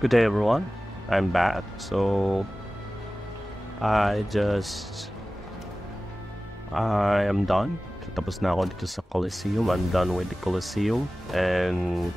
Good day everyone. I'm back. So I just I am done. Tapos na ako dito sa Coliseum. I'm done with the Coliseum and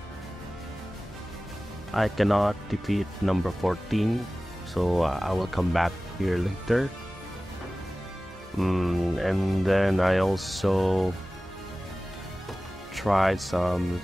I cannot defeat number 14. So uh, I will come back here later. Mm, and then I also tried some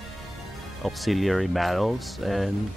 auxiliary battles and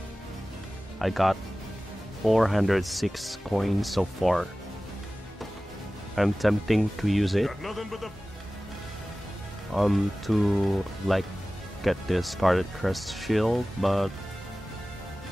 I got 406 coins so far. I'm tempting to use it um to like get this Scarlet Crest shield, but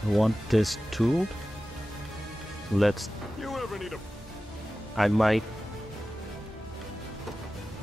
I want this too. Let's. I might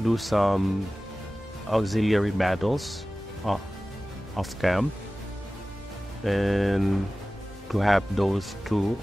do some auxiliary battles off, off camp and to have those two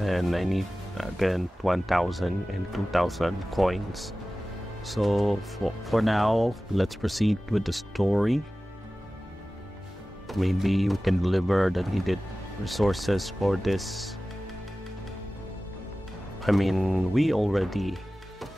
and I need again 1000 and 2000 coins. So for, for now let's proceed with the story. Maybe we can deliver the needed resources for this. I mean we already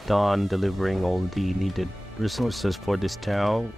done delivering all the needed resources for this town.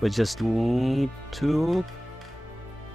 We just need to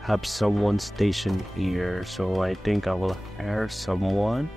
have someone stationed here so I think I will hire someone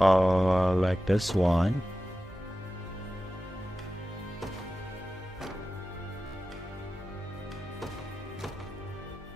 uh like this one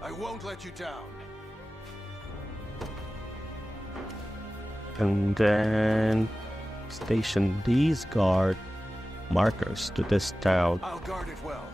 I won't let you down. and then station these guard markers to this town I'll guard it well.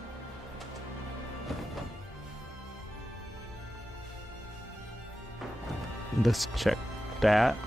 Let's check that.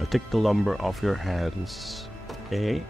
I take the lumber off your hands okay?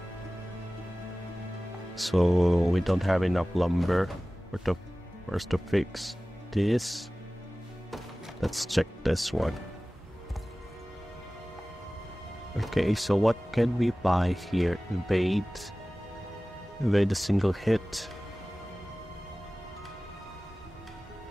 So we don't have enough lumber where to where's to fix this. Let's check this one. Okay so what can we buy here? Evade evade a single hit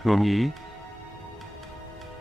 Hmm.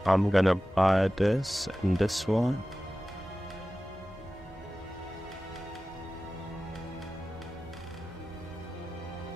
I'm gonna buy this and this one.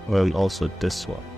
Well, also this one.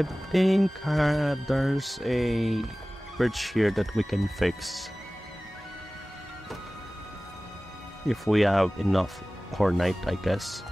I think uh, there's a bridge here that we can fix. If we have enough Hornite, I guess.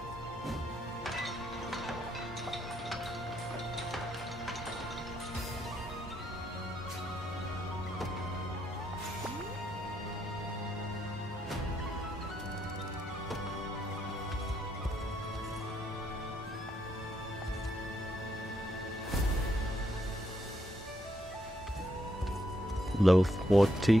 Low 40.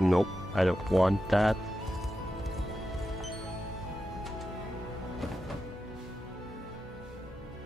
Nope, I don't want that.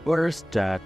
Where's that?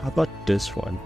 How about this one?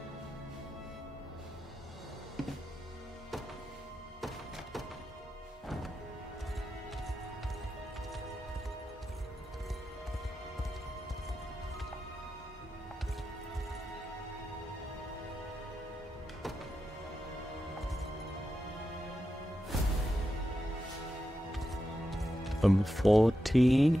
40.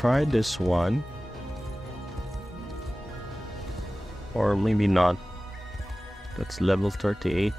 Try this one. Or maybe not. That's level 38.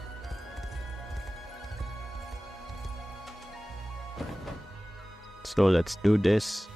So let's do this.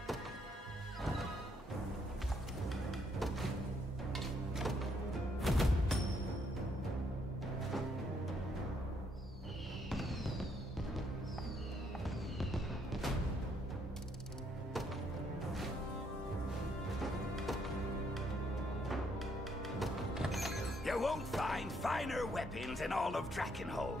Finer weapons in all of Drakenhold.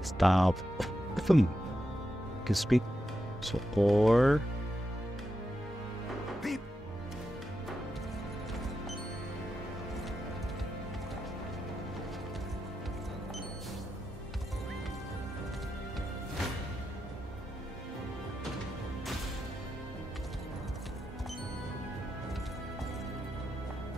Stop. can speak. So or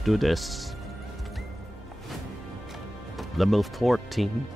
let's do this. Level 14.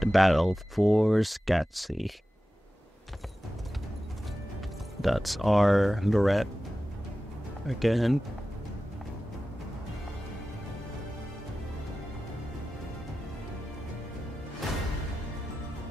The battle for Shaetze. That's our Lorette again.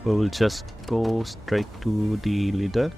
We will just go straight to the leader.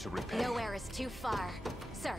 To repay. Nowhere is too far. Sir,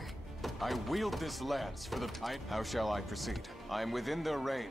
I wield this lance for the... I... How shall I proceed? I am within their range.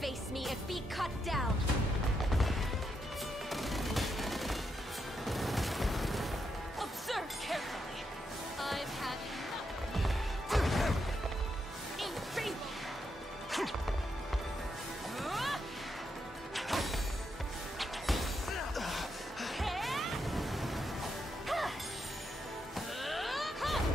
face me and be cut down.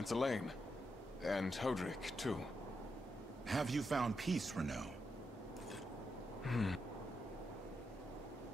Prince Alain. And Hodrick, too. Have you found peace, Renault? Hmm.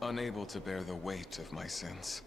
Unable to bear the weight of my sins.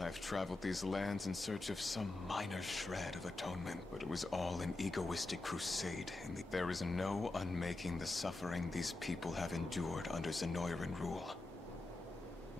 I've traveled these lands in search of some minor shred of atonement, but it was all an egoistic crusade. And the- there is no unmaking the suffering these people have endured under Zenoiran rule.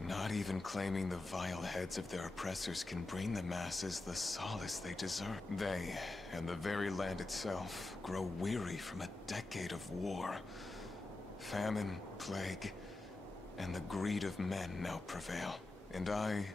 Not even claiming the vile heads of their oppressors can bring the masses the solace they deserve. They, and the very land itself, grow weary from a decade of war. Famine, plague, and the greed of men now prevail. And I,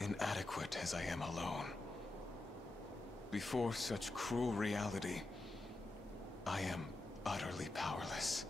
inadequate as I am alone. Before such cruel reality, I am utterly powerless.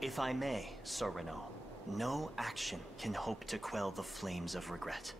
If I may, Sir Renault, no action can hope to quell the flames of regret.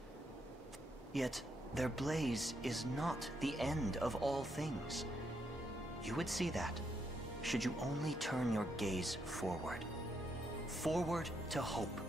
Yet, their blaze is not the end of all things. You would see that, should you only turn your gaze forward. Forward to hope,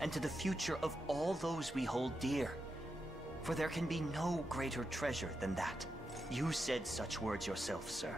and to the future of all those we hold dear. For there can be no greater treasure than that. You said such words yourself, sir.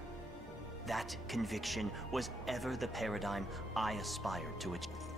That conviction was ever the paradigm I aspired to achieve.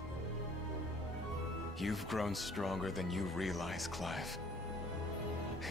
You've grown stronger than you realize, Clive.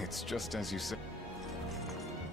It's just as you said.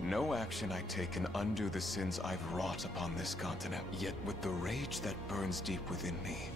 No action I take can undo the sins I've wrought upon this continent. Yet with the rage that burns deep within me,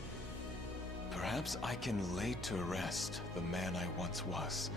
perhaps I can lay to rest the man I once was,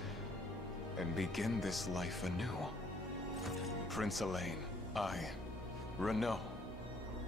and begin this life anew. Prince Alain, I, Renault,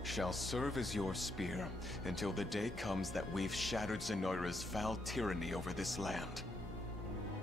shall serve as your spear until the day comes that we've shattered Zenoira's foul tyranny over this land.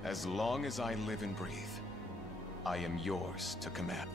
As long as I live and breathe, I am yours to command.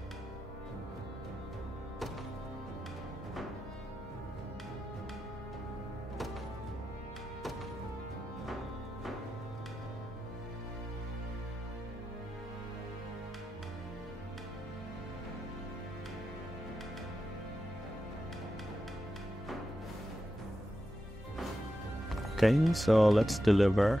Okay, so let's deliver.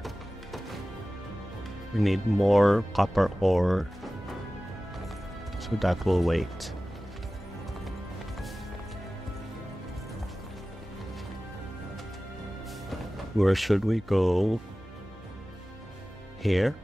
We need more copper ore. So that will wait. Where should we go? Here.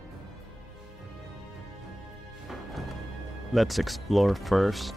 Let's explore first.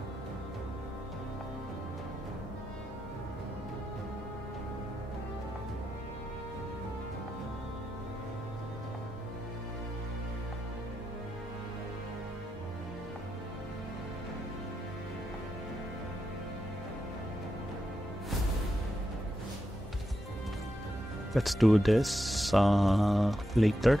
Let's do this uh, later.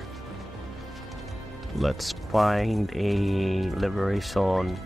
Let's find a liberation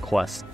quest.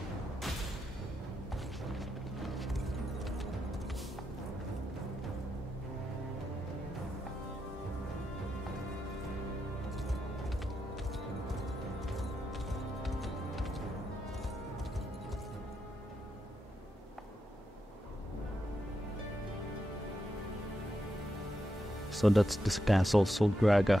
So that's this castle Soldraga.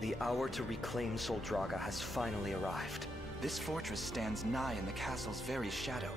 The hour to reclaim Soldraga has finally arrived. This fortress stands nigh in the castle's very shadow.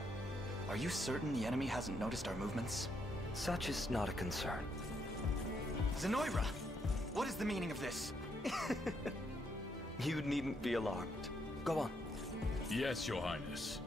Are you certain the enemy hasn't noticed our movements? Such is not a concern. Zenoira! What is the meaning of this? You needn't be alarmed. Go on. Yes, Your Highness.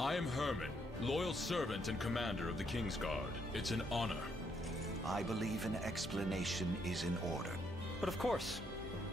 I am Herman, loyal servant and commander of the Kingsguard. It's an honor. I believe an explanation is in order. But of course,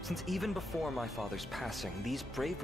since even before my father's passing, these brave...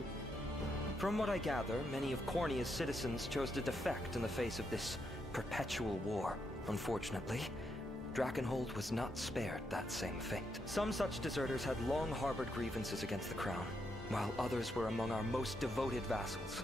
From what I gather, many of Cornia's citizens chose to defect in the face of this perpetual war. Unfortunately, Drakenhold was not spared that same fate. Some such deserters had long harbored grievances against the crown, while others were among our most devoted vassals.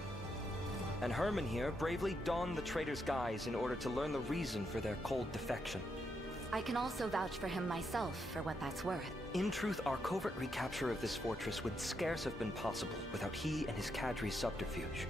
And Herman here bravely donned the traitor's guise in order to learn the reason for their cold defection. I can also vouch for him myself, for what that's worth. In truth, our covert recapture of this fortress would scarce have been possible without he and his cadre's subterfuge.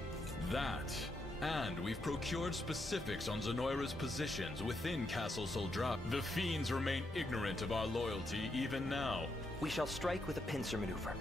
That, and we've procured specifics on Zenoira's positions within Castle Soldra. The fiends remain ignorant of our loyalty even now. We shall strike with a pincer maneuver.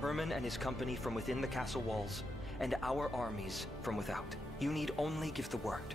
Herman and his company from within the castle walls, and our armies from without. You need only give the word,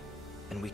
and we...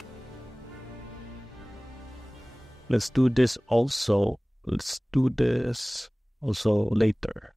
Let's do this also. Let's do this also later.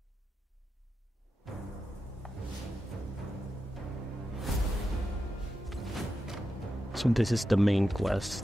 So this is the main quest.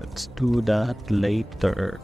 Let's do that later.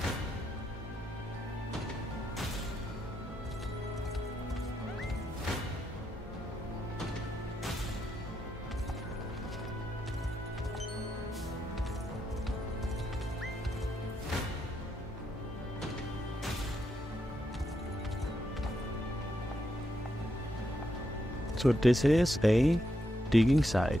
So this is a digging site.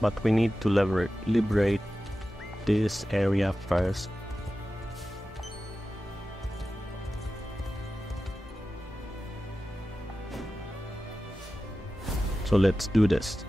But we need to liberate, liberate this area first. So let's do this.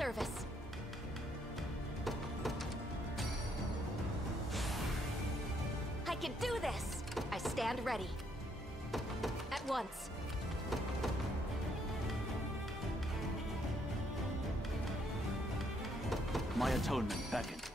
Service. I can do this! I stand ready. At once. My atonement beckons.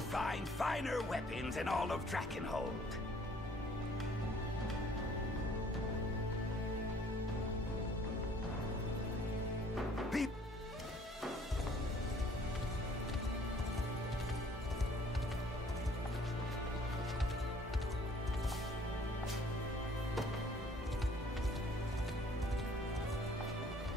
Find finer weapons in all of Drakenhold.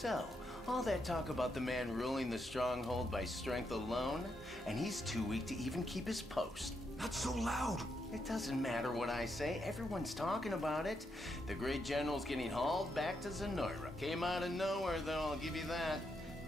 So, all that talk about the man ruling the stronghold by strength alone, and he's too weak to even keep his post. not so loud. It doesn't matter what I say, everyone's talking about it. The great general's getting hauled back to Zenoira. Came out of nowhere, though, I'll give you that.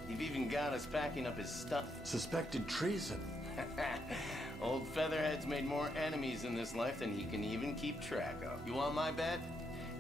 You've even got us packing up his stuff. Suspected treason. Old Featherhead's made more enemies in this life than he can even keep track of. You want my bet?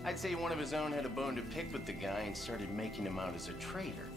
I'd say one of his own had a bone to pick with the guy and started making him out as a traitor.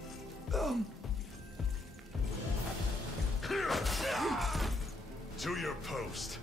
To your post.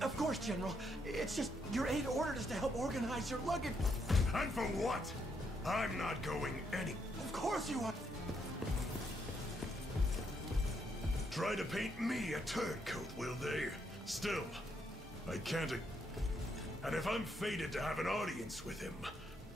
Of course, General. It's just your aide ordered us to help organize your luggage. And for what? I'm not going any. Of course you are. Try to paint me a turncoat, will they? Still, I can't. Ag- And if I'm fated to have an audience with him,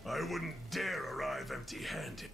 I wouldn't dare arrive empty-handed.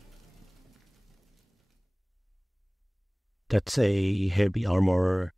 That's a heavy armor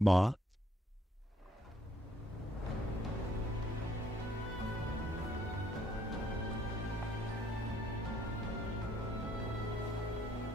boss.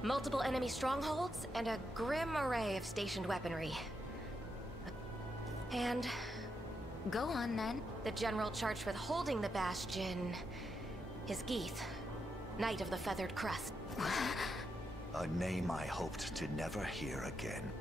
Multiple enemy strongholds and a grim array of stationed weaponry. And go on then. The general charged with holding the bastion is Geeth, Knight of the Feathered Crest. A name I hoped to never hear again.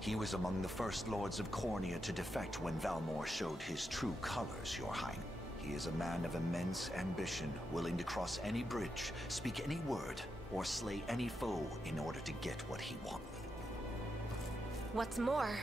He was among the first lords of Cornia to defect when Valmore showed his true colors, Your Highness. He is a man of immense ambition, willing to cross any bridge, speak any word, or slay any foe in order to get what he wants. What's more,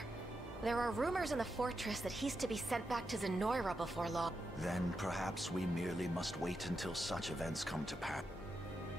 there are rumors in the fortress that he's to be sent back to Zenoira before long. Then perhaps we merely must wait until such events come to pass.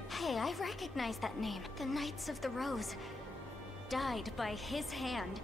Hey, I recognize that name. The Knights of the Rose. Died by his hand.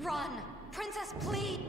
Run! Princess, please!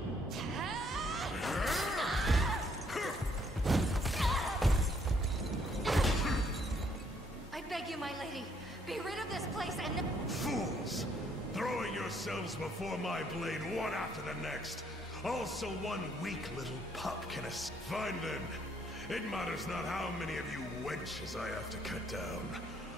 I beg you, my lady, be rid of this place and... Fools! Throwing yourselves before my blade one after the next. Also one weak little pup can es- Fine then. It matters not how many of you wenches I have to cut down.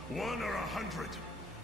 One or a hundred.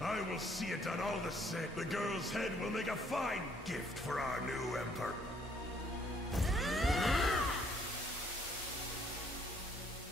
I will see it done all the same. The girl's head will make a fine gift for our new emperor.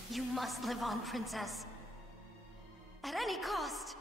You must live on, Princess. At any cost.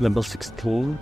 Level 16.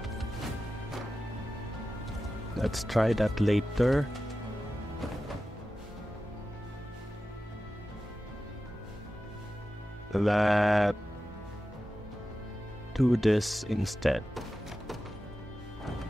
Let's try that later. Let do this instead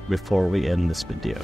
before we end this video.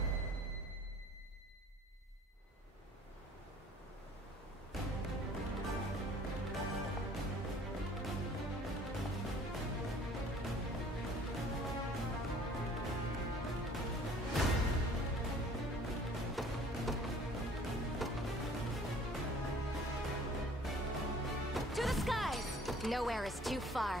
Nowhere is too far.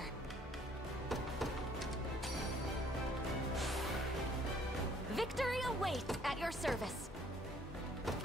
Victory awaits at your service.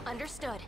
Understood.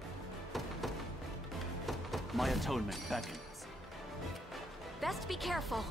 My atonement beckons. Best be careful.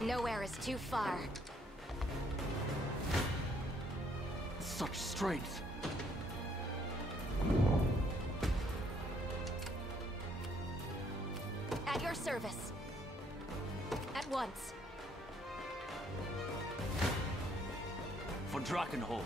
Nowhere is too far. Such strength. Service. At once. For Drakenhold.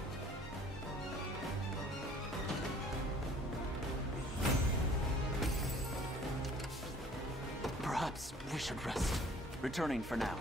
Perhaps we should rest. Returning for now.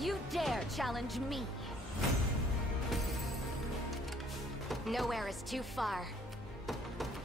You dare challenge me? Nowhere is too far.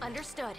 Understood.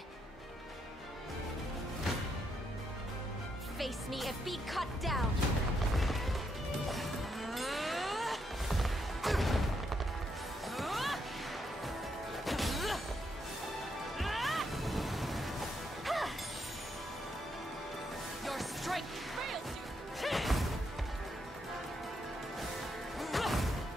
Face me if be cut down.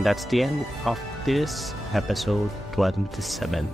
And that's the end of this episode 27.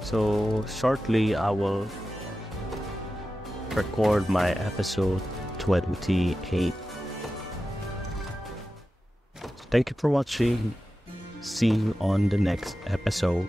So, shortly I will record my episode 28. So thank you for watching. See you on the next episode.